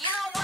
You know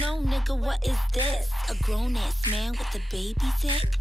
no, nigga, what is this? A grown ass man with a baby dick?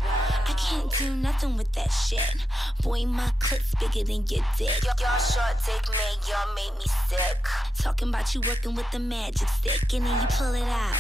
I can't do nothing with that shit. Boy, my clip's bigger than your dick. Y- y'all short dick man, y'all make me sick. Talking about you working with the magic stick and then you pull it out.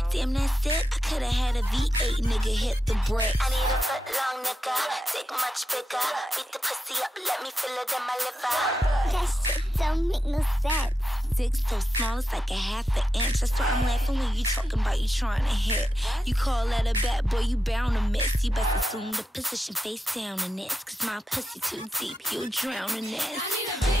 Damn, that's it. I could've had a V8 nigga hit the brick. I need a foot long nigga, dick much bigger. Beat the pussy up, let me feel it in my liver. That shit don't make no sense. Dick so small, it's like a half an inch. That's why I'm laughing when you talking about you trying to hit. You call that a bat, boy, you bound to miss. You best assume the position face down in this. Cause my pussy too deep, you'll drown in this.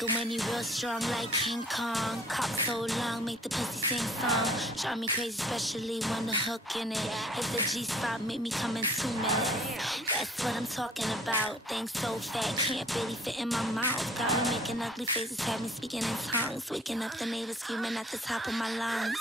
Like when he real strong like King Kong. Cock so long, make the pussy sing song. Drive me crazy, especially when the hook in it. Hit the G spot, make me come in two minutes. That's what I'm talking about. Things so fat, can't barely fit in my mouth. Got me making ugly faces, have me speaking in tongues. Waking up the neighbors screaming at the top of my lungs.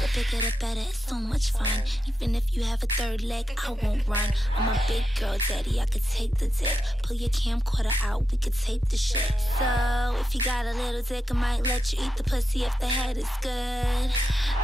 The bigger the better, it's so much fun. Even if you have a third leg, I won't run. I'm a big girl, daddy, I could take the dick. Pull your camcorder out, we could tape the shit. So, if you got a little dick, I might let you eat the pussy if the head is good.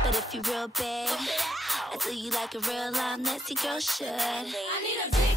But if you real big, I do you like a real live Nancy girl should. I need a big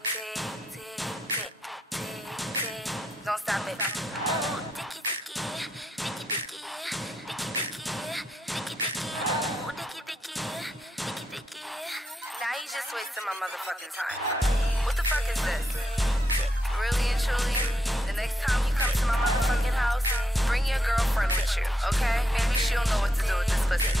okay? Maybe she'll know what to do with this pussy.